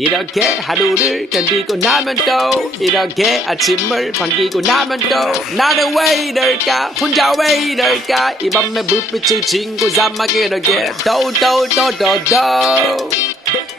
이렇게 하루를 견디고 나면 또 이렇게 아침을 반기고 나면 또. 나는 왜 이럴까? 혼자 왜 이럴까? 이 밤에 불빛을 친구 삼아 그러게 도도도도도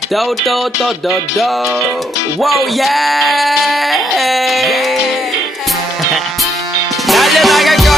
도도도도도 wow yeah! 날려나갈 거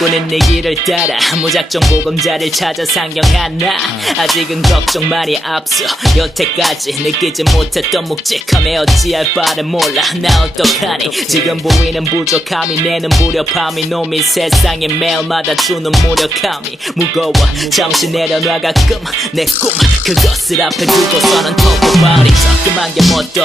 야 예쁘는 내 길을 따라 무작정 보금자를 찾아 상경한 나? 아직은 걱정 많이 앞서 여태까지 느끼지 못했던 묵직함에 어찌할 바를 몰라. 나 어떡하니? 지금 보이는 부족함이 내는 무력함이 놈이 세상에 매일마다 주는 무력함이 무거워. 정신 내려놔 가끔 내 꿈 그것을 앞에 두고서는 터보바리 조그만 게 뭣도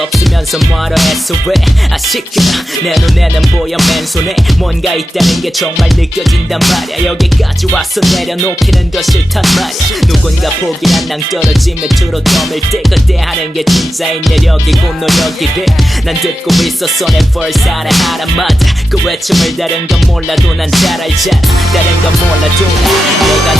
없으면서 뭐로 해서 왜? 아쉽게 내 눈에는 보여 맨손에 뭔가 있다는 게 정말 느껴진 단 말이야. 여기까지 와서 내려놓기는 더 싫단 말이야. 누군가 포기한 낭떨어짐에 주로 덤을 때 그때 하는 게 진짜인 내력이고 노력이래 난 듣고 있었어. 내 벌써 하나 하나마다 그 외침을 다른 건 몰라도 난 잘 알잖아. 다른 건 몰라도 난 내가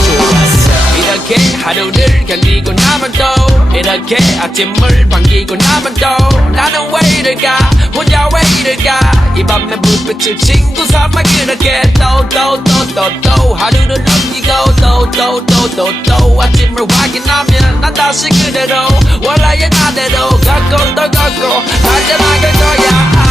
좋았어. 이렇게 하루를 견디고 나면 또 이렇게 아침을 반기고 나면 또 나는 왜 이럴까? 혼자 왜 이럴까? 이 밤에 불빛을 친구 삼아 그렇게 또또또 또또 하루를 넘기고 또또또또또 아침을 확인하면 난 다시 그대로 원래의 나대로 걷고 또 걷고 달려나갈 거야.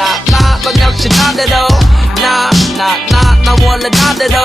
나나나넌 역시 나대로. 나나나나 원래 나대로.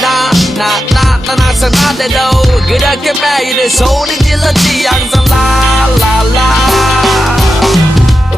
나나나난 항상 나대로. 그렇게 매일을 소리 질렀지 항상 라라라.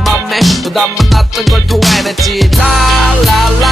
맘에 부담 많았던 걸 토해냈지. 라라라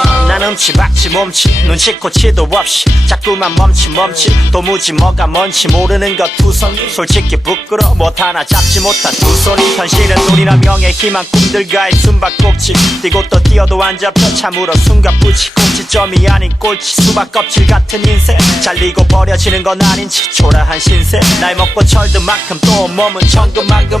음치 박치 몸치 눈치코치도 없이 자꾸만 멈치 멈치 도무지 뭐가 뭔지 모르는 것 투성이 솔직히 부끄러 못 하나 잡지 못한 두 손이 현실은 우리나 명예 희망 꿈들과의 숨바꼭질. 뛰고 또 뛰어도 안 잡혀 참으로 숨가쁘지. 꼭지점이 아닌 꼴찌. 수박 껍질 같은 인생. 잘리고 버려지는 건 아닌지 초라한 신세. 날 먹고 철든 만큼 또 몸은 천금만큼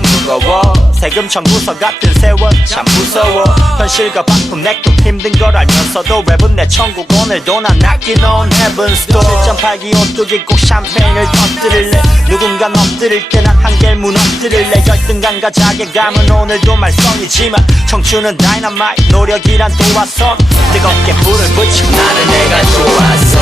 무거워. 세금 청구서 같은 세월 참 무서워. 현실과 바꿈 내꿈 힘든 걸 알면서도 랩은 내 천국 오늘도 난 낚이놓은 헤븐스 도 7.8기 오뚜기 꼭 샴페인을 터뜨릴래. 누군가 엎드릴 때 난 한결 무너뜨릴래. 열등감과 자괴감은 오늘도 말썽이지만 청춘은 다이너마이트 노력이란 도화선 뜨겁게 불을 붙이고 나는 내가 좋았어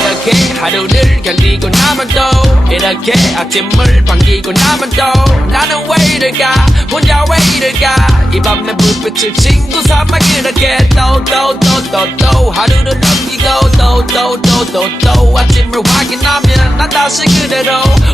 이렇게 하루를 견디고 나면 또 이렇게 아침을 반기고 나면 또. 나는 왜 이럴까? 혼자 왜 이럴까? 이 밤에 불빛을 친구 삼아 그렇게 또또 또또또 하루를 넘기고 또 또 또 또 또 아침을 확인하면 난 다시 그대로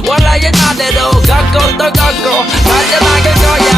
원래의 나대로 걷고 또 걷고 달려나갈 거야.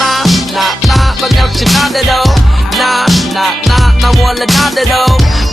나나나넌 역시 나대로. 나 나 나. 나 원래 나대로.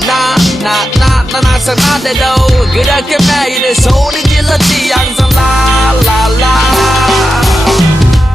나 나 나. 난 항상 나대로. 그렇게 매일을 소리 질렀지 항상. 라라라.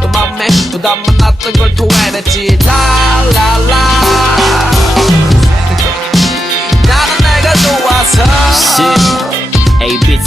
그 맘에 부담 많았던 걸 토해냈지. 라라라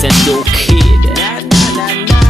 Do Kid.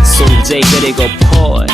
송재 그리고 폴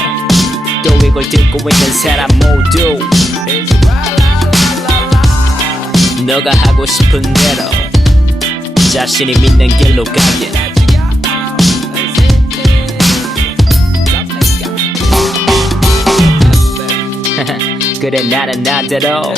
또 이걸 듣고 있는 사람 모두. 너가 하고 싶은 대로 자신이 믿는 길로 가길. 그래 나는 나대로.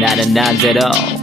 나는 나대로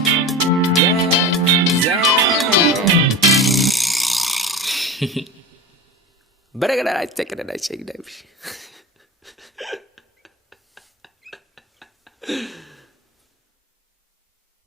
Bana kadar açacak kadar açacak demiş.